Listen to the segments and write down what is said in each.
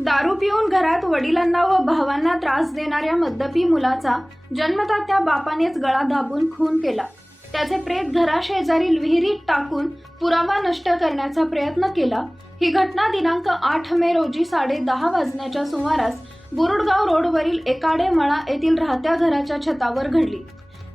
दारू पिऊन घरात वडिलांना व भावांना त्रास देणाऱ्या मद्यपी मुलाचा जन्मता त्या बापानेच गळा दाबून खून केला. त्याचे प्रेत घराशेजारील विहिरीत टाकून पुरावा नष्ट करण्याचा प्रयत्न केला. ही घटना दिनांक आठ मे रोजी साडे दहा वाजण्याच्या सुमारास बुरुडगाव रोडवरील एकाडे मळा येथील राहत्या घराच्या छतावर घडली.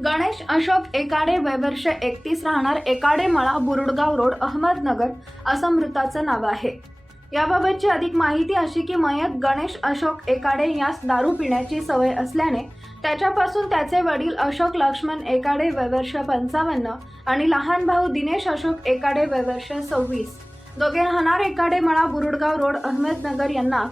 गणेश अशोक एकाडे वयवर्ष एकतीस राहणार एकाडे मळा बुरुडगाव रोड अहमदनगर असं मृताचं नाव आहे. याबाबतची अधिक माहिती अशी की मयत गणेश अशोक एकाडे यास दारू पिण्याची सवय असल्याने त्याच्यापासून त्याचे वडील अशोक लक्ष्मण एकाडे वयवर्ष पंचावन्न आणि लहान भाऊ दिनेश अशोक एकाडे वयवर्ष सव्वीस. दोघे राहणार एकाडे मळा बुरुडगाव रोड अहमदनगर यांना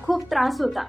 खूप त्रास होता.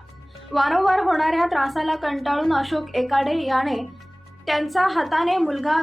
वारंवार होणाऱ्या त्रासाला कंटाळून अशोक एकाडे याने त्यांचा हाताने मुलगा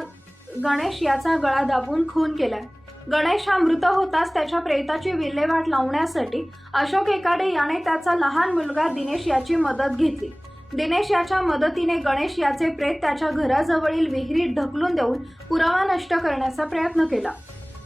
गणेश याचा गळा दाबून खून केलाय गणेश हा मृत होताच त्याच्या प्रेताची विल्हेवाट लावण्यासाठी अशोक एकाडे याने त्याचा लहान मुलगा दिनेश याची मदत घेतली. दिनेश याच्या मदतीने गणेश याचे प्रेत त्याच्या घराजवळील विहिरीत ढकलून देऊन पुरावा नष्ट करण्याचा प्रयत्न केला.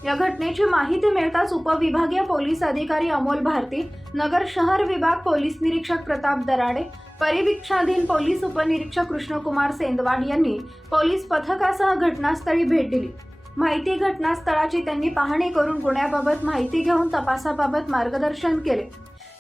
या घटनेची माहिती मिळताच उपविभागीय पोलीस अधिकारी अमोल भारती नगर शहर विभाग पोलीस निरीक्षक प्रताप दराडे परिवीक्षाधीन पोलीस उपनिरीक्षक कृष्णकुमार सेंदवाड यांनी पोलीस पथकासह घटनास्थळी भेट दिली. माहिती घटनास्थळाची त्यांनी पाहणी करून गुन्ह्याबाबत माहिती घेऊन तपासाबाबत मार्गदर्शन केले.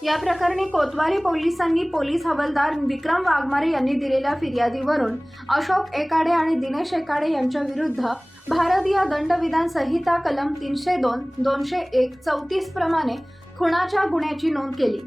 या प्रकरणी कोतवाली पोलिसांनी पोलीस हवालदार विक्रम वाघमारे यांनी दिलेल्या फिर्यादीवरून अशोक एकाडे आणि दिनेश एकाडे यांच्या विरुद्ध भारतीय दंडविधान संहिता कलम तीनशे दोन दोनशे एक चौतीस प्रमाणे खुनाच्या गुन्ह्याची नोंद केली.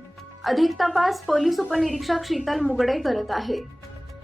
अधिक तपास पोलीस उपनिरीक्षक शीतल मुगडे करत आहे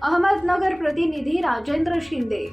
अहमदनगर प्रतिनिधी राजेंद्र शिंदे.